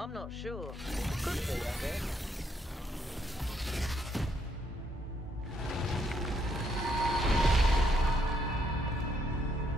I'm not sure. Could be, I guess.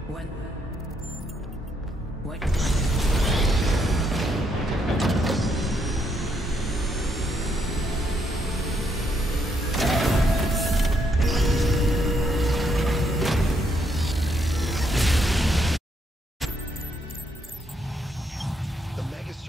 What? What?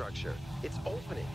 The megastructure. It's opening.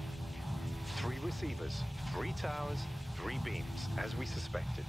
Three receivers, three towers, three beams, as we suspected.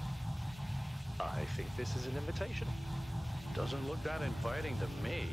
I think this is an invitation. Doesn't look that inviting to me.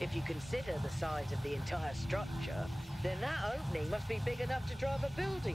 If you consider the size of the entire structure, then that opening must be big enough to drive a building